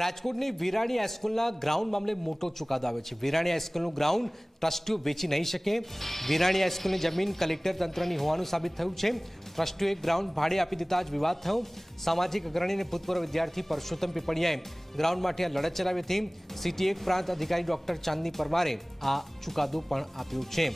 રાજકોટની વિરાણી હાઈસ્કૂલના ગ્રાઉન્ડ મામલે મોટો ચુકાદો આવ્યો છે. વિરાણી હાઈસ્કૂલનું ગ્રાઉન્ડ ટ્રસ્ટીઓ વેચી નહીં શકે. વિરાણી હાઈસ્કૂલની જમીન કલેક્ટર તંત્રની હોવાનું સાબિત થયું છે. ટ્રસ્ટીઓએ ગ્રાઉન્ડ ભાડે આપી દેતા જ વિવાદ થયો. સામાજિક અગ્રણી અને ભૂતપૂર્વ વિદ્યાર્થી પરસોત્તમ પીપળિયાએ ગ્રાઉન્ડ માટે આ લડત ચલાવી હતી. સિટી એક પ્રાંત અધિકારી ડોક્ટર ચાંદની પરમારે આ ચુકાદો પણ આપ્યો છે.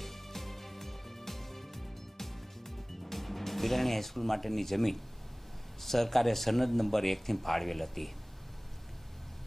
વિરાણી હાઈસ્કૂલ માટેની જમીન સરકારે સનદ નંબર એકથી ફાળવેલ હતી.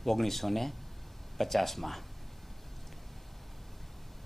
ઓગણીસો ને પચાસમાં.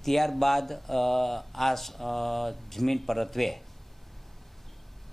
ત્યારબાદ આ જમીન પરત્વે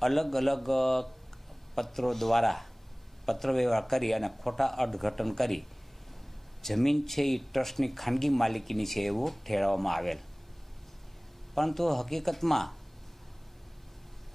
અલગ અલગ પત્રો દ્વારા પત્ર વ્યવહાર કરી અને ખોટા અર્થઘટન કરી જમીન છે એ ટ્રસ્ટની ખાનગી માલિકીની છે એવું ઠેરવવામાં આવેલ. પરંતુ હકીકતમાં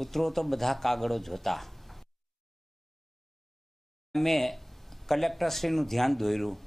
ઉતરો તો બધા કાગળો જોતા. મેં કલેક્ટરશ્રીનું ધ્યાન દોર્યું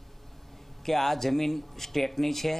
કે આ જમીન સ્ટેટની છે,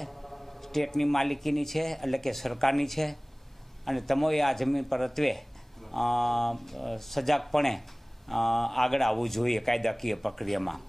સ્ટેટની માલિકીની છે, એટલે કે સરકારની છે, અને તમોએ આ જમીન પરત્વે સજાગપણે આગળ આવવું જોઈએ કાયદાકીય પ્રક્રિયામાં.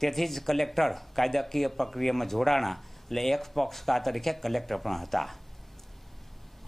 તેથી જ કલેક્ટર કાયદાકીય પ્રક્રિયામાં જોડાણા, એટલે એક પક્ષકાર તરીકે કલેક્ટર પણ હતા.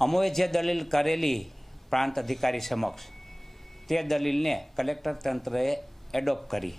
અમોએ જે દલીલ કરેલી પ્રાંત અધિકારી સમક્ષ, તે દલીલને કલેક્ટર તંત્રએ એડોપ્ટ કરી.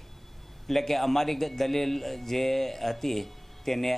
એટલે કે અમારી દલીલ જે હતી તેને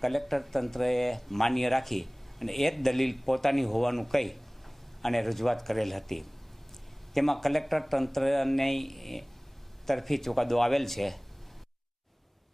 કલેક્ટર તંત્રએ માન્ય રાખી અને એ જ દલીલ પોતાની હોવાનું કહી અને રજૂઆત કરેલ હતી. તેમાં કલેક્ટર તંત્રની તરફી ચુકાદો આવેલ છે.